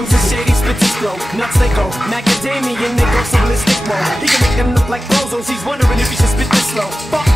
Games of shady bitches blow, nuts they go. Macadamia, they go some listic bro. He can make them look like bozos, he's wondering if he should spit this slow. Fuck